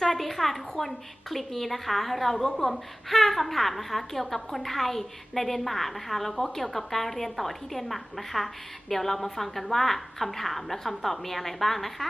สวัสดีค่ะทุกคนคลิปนี้นะคะ เรารวบรวม 5คำถามนะคะ เกี่ยวกับคนไทยในเดนมาร์กนะคะแล้วก็เกี่ยวกับการเรียนต่อที่เดนมาร์กนะคะ เดี๋ยวเรามาฟังกันว่าคำถามและคำตอบมีอะไรบ้างนะคะ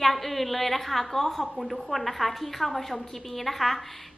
อย่างอื่นเลยนะคะ ก็ขอบคุณทุกคนนะคะ ที่เข้ามาชมคลิปนี้นะคะ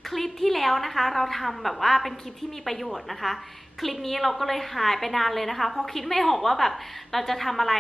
คลิปที่แล้วนะคะ เราทำแบบว่าเป็นคลิปที่มีประโยชน์นะคะ คลิปนี้เราก็เลยหายไปนานเลยนะคะ เพราะคิดไม่ออกว่าแบบเราจะทำอะไร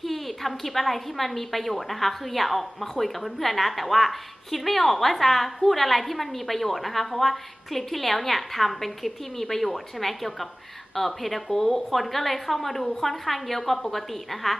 ที่ทำคลิปอะไรที่มันมีประโยชน์นะคะ คืออย่าออกมาคุยกับเพื่อนๆนะ แต่ว่าคิดไม่ออกว่าจะพูดอะไรที่มันมีประโยชน์นะคะ เพราะว่าคลิปที่แล้วเนี่ยทำเป็นคลิปที่มีประโยชน์ใช่ไหมเกี่ยวกับเออเพดาโกคนก็เลยเข้ามาดูค่อนข้างเยอะกว่าปกตินะคะ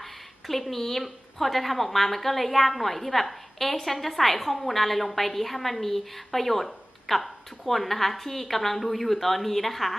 คลิปนี้พอจะทำออกมามันก็เลยยากหน่อยที่แบบ เอ๊ะฉันจะใส่ข้อมูลอะไรลงไปดี ให้มันมีประโยชน์กับทุกคนนะคะ ที่กำลังดูอยู่ตอนนี้นะคะ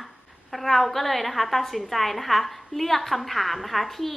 เราก็เลยนะคะตัดสินใจนะคะ เลือกคำถามนะคะที่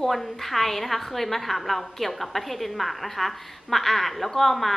คนไทยนะคะเคยมาถามเราเกี่ยวกับประเทศเดนมาร์กนะคะ มาอ่านแล้วก็มา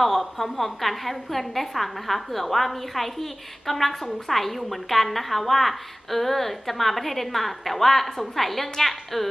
ตอบพร้อมๆ กันให้เพื่อนๆได้ฟังนะคะ เผื่อว่ามีใครที่กำลังสงสัยอยู่เหมือนกันนะคะว่า เออ จะมาประเทศเดนมาร์กแต่ว่าสงสัยเรื่องเนี้ยเออ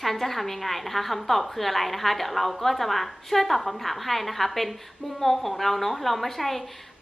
ฉันจะทำยังไงนะคะคำตอบคืออะไรนะคะ เดี๋ยวเราก็จะมาช่วยตอบคำถามให้นะคะ เป็นมุมมองของเราเนาะเราไม่ใช่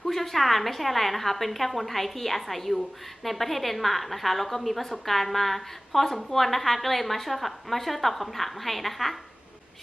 ผู้เชี่ยวชาญไม่ใช่อะไรนะคะ เป็นแค่คนไทยที่อาศัยอยู่ในประเทศเดนมาร์กนะคะแล้วก็มีประสบการณ์มาพอสมควรนะคะ ก็เลยมาช่วยมาช่วยตอบคำถามให้นะคะ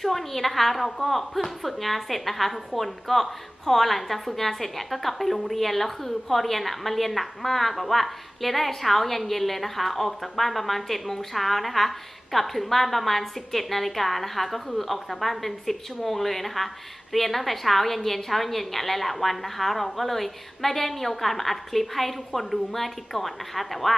ช่วงนี้นะคะเราก็เพิ่งฝึกงานเสร็จนะคะ ทุกคนก็พอหลังจากฝึกงานเสร็จเนี่ยก็กลับไปโรงเรียนแล้วคือพอเรียนอะ่ะมันเรียนหนักมากแบบว่าเรียนตั้เช้ายันเย็นเลยนะคะ ออกจากบ้านประมาณ7จ็ดโมงเช้านะคะ กลับถึงบ้านประมาณ 17 นาฬิกานะคะ ก็คือออกจากบ้านเป็น 10 ชั่วโมงเลยนะคะ เรียนตั้งแต่เช้ายันเย็นเช้ายันเย็นเนี่ยหลายๆวันนะคะ เราก็เลยไม่ได้มีโอกาสมาอัดคลิปให้ทุกคนดูเมื่ออาทิตย์ก่อนนะคะ แต่ว่า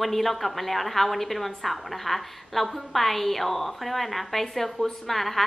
วันนี้เรากลับมาแล้วนะคะ วันนี้เป็นวันเสาร์นะคะ เราเพิ่งไปเออเขาเรียกว่าไรนะไปเซอร์คุสมานะคะ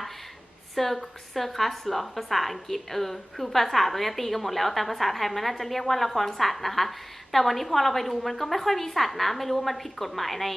ซอร์เซอร์คัสเหรอภาษาอังกฤษเออคือภาษาตอนนี้ตีกันหมดแล้ว แต่ภาษาไทยมันน่าจะเรียกว่าละครสัตว์นะคะ แต่วันนี้พอเราไปดูมันก็ไม่ค่อยมีสัตว์นะ ไม่รู้ว่ามันผิดกฎหมายใน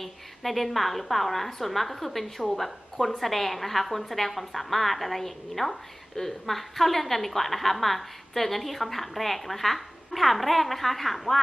ในเดนมาร์กหรือเปล่านะ ส่วนมากก็คือเป็นโชว์แบบคนแสดงนะคะ คนแสดงความสามารถอะไรอย่างนี้เนาะเออมาเข้าเรื่องกันดีกว่านะคะ มาเจอกันที่คำถามแรกนะคะคำถามแรกนะคะ ถามว่า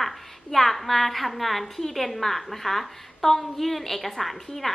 อยากมาทำงานที่เดนมาร์กนะคะ ต้องยื่นเอกสารที่ไหน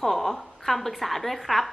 ขอคำปรึกษาด้วยครับ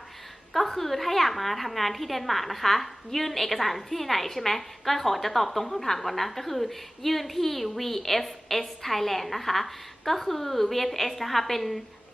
ก็คือถ้าอยากมาทำงานที่เดนมาร์กนะคะ ยื่นเอกสารที่ไหนใช่ไหมก็ขอจะตอบตรงคำถามก่อนนะ ก็คือยื่นที่ VFS Thailand นะคะ ก็คือ VFS นะคะเป็น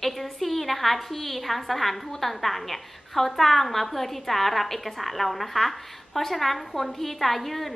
เอเจนซี่นะคะที่ทางสถานทูตต่างๆเนี่ยเขาจ้างมาเพื่อที่จะรับเอกสารเรานะคะ เพราะฉะนั้นคนที่จะยื่น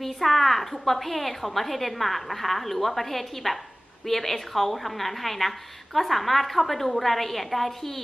วีซ่าทุกประเภทของประเทศเดนมาร์กนะคะ หรือว่าประเทศที่แบบ VFS เขาทำงานให้นะ ก็สามารถเข้าไปดูรายละเอียดได้ที่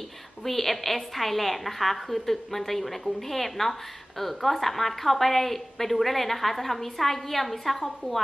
VFS Thailand นะคะ คือตึกมันจะอยู่ในกรุงเทพเนาะ เออ ก็สามารถเข้าไปได้ไปดูได้เลยนะคะ จะทำวีซ่าเยี่ยมวีซ่าครอบครัว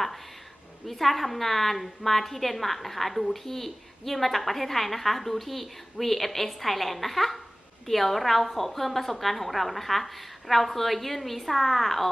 วีซ่าทำงานมาที่เดนมาร์กนะคะ ดูที่ยื่นมาจากประเทศไทยนะคะ ดูที่ VFS Thailand นะคะ เดี๋ยวเราขอเพิ่มประสบการณ์ของเรานะคะ เราเคยยื่นวีซ่าอ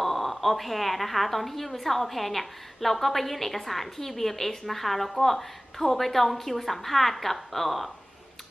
อแพรนะคะ ตอนที่ยื่นวีซ่าออแพรเนี่ย เราก็ไปยื่นเอกสารที่ VFS นะคะ แล้วก็โทรไปจองคิวสัมภาษณ์กับ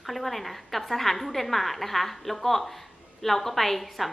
เขาเรียกว่าอะไรนะ กับสถานทูตเดนมาร์กนะคะ แล้วก็เราก็ไปสัม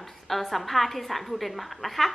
สัมภาษณ์ที่สถานทูตเดนมาร์กนะคะ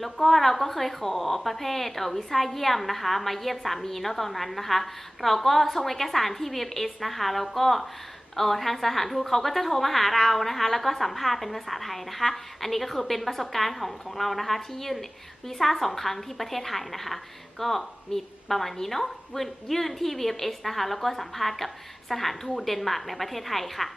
แล้วก็เราก็เคยขอประเภทเวีซ่าเยี่ยมนะคะ มาเยี่ยมสามีเนาะตอนนั้นนะคะ เราก็ส่งเอกสารที่ VFS นะคะ แล้วก็เออทางสถานทูตเขาก็จะโทรมาหาเรานะคะ แล้วก็สัมภาษณ์เป็นภาษาไทยนะคะ อันนี้ก็คือเป็นประสบการณ์ของของเรานะคะ ที่ยื่นวีซ่าสองครั้งที่ประเทศไทยนะคะ ก็มีประมาณนี้เนาะยื่นยื่นที่ VFS นะคะ แล้วก็สัมภาษณ์กับสถานทูตเดนมาร์กในประเทศไทยค่ะ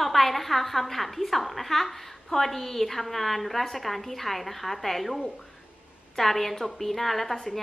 ต่อไปนะคะคำถามที่สองนะคะ พอดีทำงานราชการที่ไทยนะคะ แต่ลูก จะเรียนจบปีหน้าและตัดสินใจ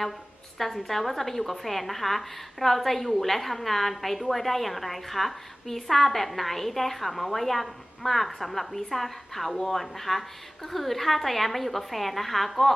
ตัดสินใจว่าจะไปอยู่กับแฟนนะคะ เราจะอยู่และทำงานไปด้วยได้อย่างไรคะ วีซ่าแบบไหนได้ข่าวมาว่ายากมากสำหรับวีซ่าถาวรนะคะ ก็คือถ้าจะย้ายมาอยู่กับแฟนนะคะ ก็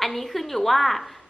อันนี้ขึ้นอยู่ว่า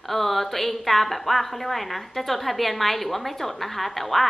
เอ่อตัวเองจะแบบว่าเขาเรียกว่าอะไรนะ จะจดทะเบียนไหมหรือว่าไม่จดนะคะ แต่ว่า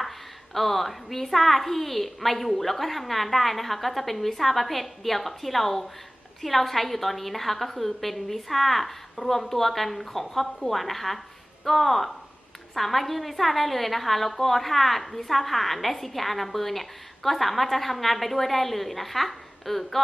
เอ่อวีซ่าที่มาอยู่แล้วก็ทำงานได้นะคะ ก็จะเป็นวีซ่าประเภทเดียวกับที่เรา ที่เราใช้อยู่ตอนนี้นะคะ ก็คือเป็นวีซ่ารวมตัวกันของครอบครัวนะคะ ก็สามารถยื่นวีซ่าได้เลยนะคะ แล้วก็ถ้าวีซ่าผ่านได้ CPR number เนี่ย ก็สามารถจะทำงานไปด้วยได้เลยนะคะ เออ ก็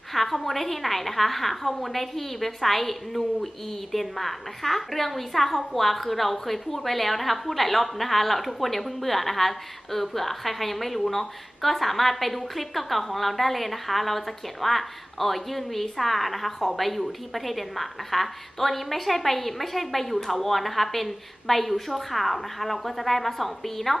หาข้อมูลได้ที่ไหนนะคะ หาข้อมูลได้ที่เว็บไซต์นูอีเดนมาร์กนะคะ เรื่องวีซ่าครอบครัวคือเราเคยพูดไว้แล้วนะคะ พูดหลายรอบนะคะ เราทุกคนอย่าเพิ่งเบื่อนะคะ เออเผื่อใครๆยังไม่รู้เนาะ ก็สามารถไปดูคลิปเก่าๆของเราได้เลยนะคะ เราจะเขียนว่าเออยื่นวีซ่านะคะ ขอใบอยู่ที่ประเทศเดนมาร์กนะคะ ตัวนี้ไม่ใช่ใบไม่ใช่ใบอยู่ถาวรนะคะ เป็นใบอยู่ชั่วคราวนะคะ เราก็จะได้มา 2 ปีเนาะ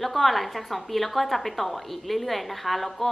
แล้วก็หลังจาก 2 ปีแล้วก็จะไปต่ออีกเรื่อย ๆนะคะ แล้วก็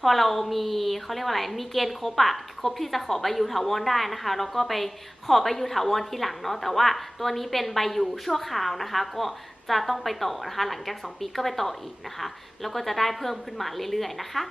พอเรามีเขาเรียกว่าอะไร มีเกณฑ์ครบอะครบที่จะขอใบอยู่ถาวรได้นะคะเราก็ไปขอใบอยู่ถาวรทีหลังเนาะแต่ว่าตัวนี้เป็นใบอยู่ชั่วคราวนะคะ ก็จะต้องไปต่อนะคะ หลังจาก 2 ปีก็ไปต่ออีกนะคะ แล้วก็จะได้เพิ่มขึ้นมาเรื่อยๆนะคะ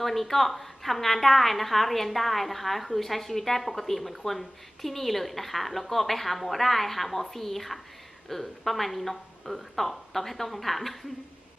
ตัวนี้ก็ทำงานได้นะคะ เรียนได้นะคะ คือใช้ชีวิตได้ปกติเหมือนคนที่นี่เลยนะคะ แล้วก็ไปหาหมอได้หาหมอฟรีค่ะ เออประมาณนี้เนาะ เออตอบตอบให้ตรงคำถาม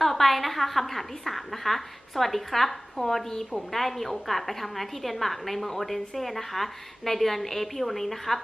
ต่อไปนะคะคำถามที่ 3 นะคะ สวัสดีครับ พอดีผมได้มีโอกาสไปทำงานที่เดนมาร์กในเมืองโอเดนเซ่นะคะ ในเดือนเอพิลนี้นะครับ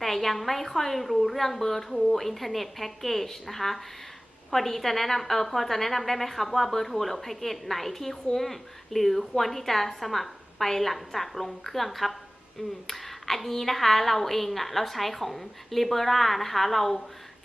แต่ยังไม่ค่อยรู้เรื่องเบอร์โทรอินเทอร์เน็ตแพ็กเกจนะคะ พอดีจะแนะนำเออพอจะแนะนำได้ไหมครับว่าเบอร์โทรหรือแพ็กเกจไหนที่คุ้ม หรือควรที่จะสมัครไปหลังจากลงเครื่องครับอืมอันนี้นะคะเราเองอะ่ะเราใช้ของ Libera นะคะเรา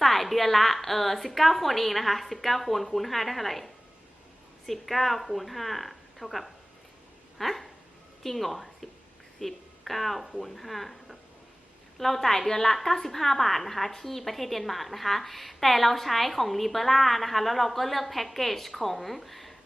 จ่ายเดือนละเออ19คนเองนะคะ19คนคูณ5ได้เท่าไหร่19คูณ5เท่ากับฮะจริงเหรอ10 19คูณ5เท่ากับเราจ่ายเดือนละ 95 บาทนะคะ ที่ประเทศเดนมาร์กนะคะ แต่เราใช้ของ Libera นะคะ แล้วเราก็เลือกแพ็กเกจของ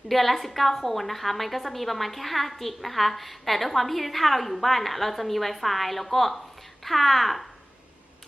เดือนละ 19 โคนนะคะ มันก็จะมีประมาณแค่ 5 จิกนะคะ แต่ด้วยความที่ถ้าเราอยู่บ้านอะเราจะมี Wi-Fi แล้วก็ถ้า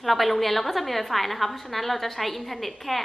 เราไปโรงเรียนเราก็จะมี Wi-Fi นะคะ เพราะฉะนั้นเราจะใช้อินเทอร์เน็ตแค่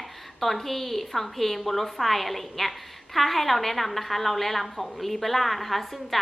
ตอนที่ฟังเพลงบนรถไฟอะไรอย่างเงี้ย ถ้าให้เราแนะนำนะคะ เราแนะนำของ Libera นะคะ ซึ่งจะ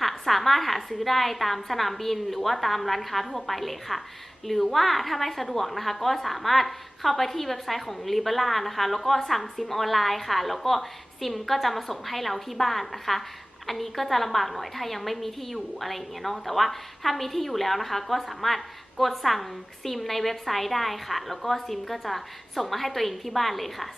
หาสามารถหาซื้อได้ตามสนามบิน หรือว่าตามร้านค้าทั่วไปเลยค่ะ หรือว่าถ้าไม่สะดวกนะคะ ก็สามารถเข้าไปที่เว็บไซต์ของ Libera นะคะ แล้วก็สั่งซิมออนไลน์ค่ะ แล้วก็ซิมก็จะมาส่งให้เราที่บ้านนะคะ อันนี้ก็จะลำบากหน่อยถ้ายังไม่มีที่อยู่อะไรอย่างเงี้ยเนาะแต่ว่าถ้ามีที่อยู่แล้วนะคะ ก็สามารถกดสั่งซิมในเว็บไซต์ได้ค่ะ แล้วก็ซิมก็จะส่งมาให้ตัวเองที่บ้านเลยค่ะ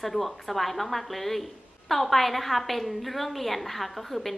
สะดวกสบายมากๆเลย ต่อไปนะคะเป็นเรื่องเรียนนะคะก็คือเป็น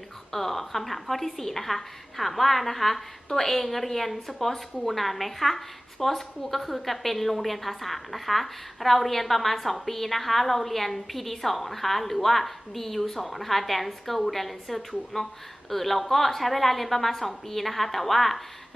คำถามข้อที่ 4 นะคะ ถามว่านะคะตัวเองเรียน Sport School นานไหมคะ Sport School ก็คือจะเป็นโรงเรียนภาษานะคะ เราเรียนประมาณ 2 ปีนะคะ เราเรียน PD 2นะคะหรือว่า DU 2นะคะ Dance Girl Dancer 2เนาะเออเราก็ใช้เวลาเรียนประมาณ 2 ปีนะคะ แต่ว่า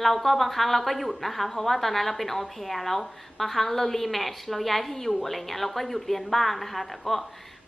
เราก็บางครั้งเราก็หยุดนะคะ เพราะว่าตอนนั้นเราเป็นออแพรแล้วบางครั้งเรารีแมชเราย้ายที่อยู่อะไรเงี้ยเราก็หยุดเรียนบ้างนะคะ แต่ก็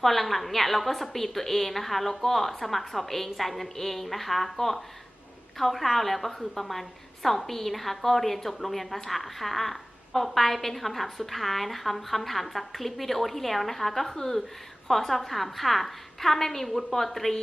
พอหลังๆเนี่ยเราก็สปีดตัวเองนะคะ แล้วก็สมัครสอบเองจ่ายเงินเองนะคะ ก็คร่าวๆแล้วก็คือประมาณ 2 ปีนะคะ ก็เรียนจบโรงเรียนภาษาค่ะต่อไปเป็นคำถามสุดท้ายนะคะคำถามจากคลิปวิดีโอที่แล้วนะคะ ก็คือขอสอบถามค่ะ ถ้าไม่มีวุฒิปตรี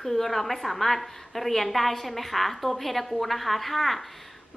คือเราไม่สามารถเรียนได้ใช่ไหมคะ ตัวเพดากูนะคะ ถ้า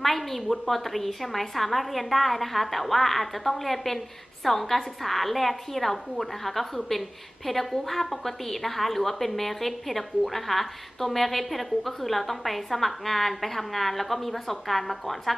ไม่มีวุฒิปตรีใช่ไหมสามารถเรียนได้นะคะ แต่ว่าอาจจะต้องเรียนเป็น 2 การศึกษาแรกที่เราพูดนะคะ ก็คือเป็นเพดากูภาพปกตินะคะ หรือว่าเป็นเมริตเพดากูนะคะ ตัวเมริตเพดากูก็คือเราต้องไปสมัครงานไปทำงาน แล้วก็มีประสบการณ์มาก่อนสัก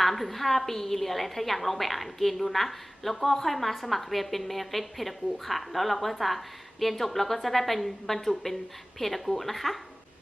3-5 ปี หรืออะไรถ้าอย่างลองไปอ่านเกณฑ์ดูนะ แล้วก็ค่อยมาสมัครเรียนเป็นเมริตเพดากูค่ะ แล้วเราก็จะเรียนจบเราก็จะได้เป็นบรรจุเป็นเพดากูนะคะ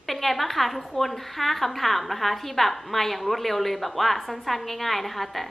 เป็นไงบ้างคะทุกคน 5คำถามนะคะ ที่แบบมาอย่างรวดเร็วเลยแบบว่าสั้นๆ ง่าย ๆนะคะ แต่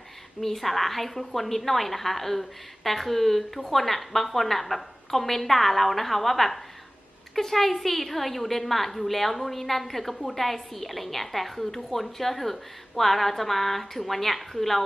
มีสาระให้ทุกคนนิดหน่อยนะคะ เออ แต่คือทุกคนอะบางคนอะแบบคอมเมนต์ด่าเรานะคะ ว่าแบบ ก็ใช่สิเธออยู่เดนมาร์กอยู่แล้วนู่นนี่นั่น เธอก็พูดได้สิอะไรเงี้ยแต่คือทุกคนเชื่อเถอกว่าเราจะมาถึงวันเนี้ยคือเรา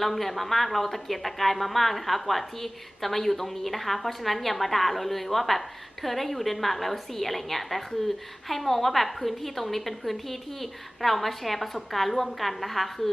เราเหนื่อยมามาก เราตะเกียกตะกายมามากนะคะ กว่าที่จะมาอยู่ตรงนี้นะคะ เพราะฉะนั้นอย่ามาด่าเราเลยว่าแบบเธอได้อยู่เดนมาร์กแล้วสิอะไรเงี้ยแต่คือให้มองว่าแบบพื้นที่ตรงนี้เป็นพื้นที่ที่เรามาแชร์ประสบการณ์ร่วมกันนะคะ คือ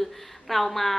เรามา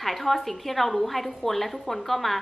ถ่ายทอดสิ่งที่เรารู้ให้ทุกคนและทุกคนก็มา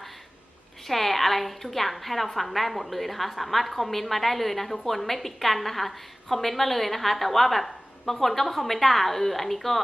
แชร์อะไรทุกอย่างให้เราฟังได้หมดเลยนะคะ สามารถคอมเมนต์มาได้เลยนะทุกคนไม่ปิดกันนะคะคอมเมนต์มาเลยนะคะ แต่ว่าแบบบางคนก็มาคอมเมนต์ด่าเอออันนี้ก็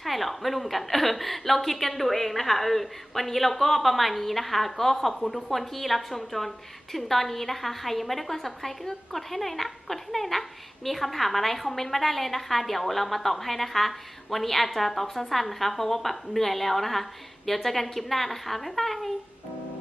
ใช่เหรอไม่รู้เหมือนกันเออเราคิดกันดูเองนะคะเออวันนี้เราก็ประมาณนี้นะคะ ก็ขอบคุณทุกคนที่รับชมจนถึงตอนนี้นะคะ ใครยังไม่ได้กด subscribe ก็กดให้หน่อยนะกดให้หน่อยนะ มีคำถามอะไรคอมเมนต์มาได้เลยนะคะ เดี๋ยวเรามาตอบให้นะคะ วันนี้อาจจะตอบสั้นๆนะคะ เพราะว่าแบบเหนื่อยแล้วนะคะ เดี๋ยวเจอกันคลิปหน้านะคะบ๊ายบาย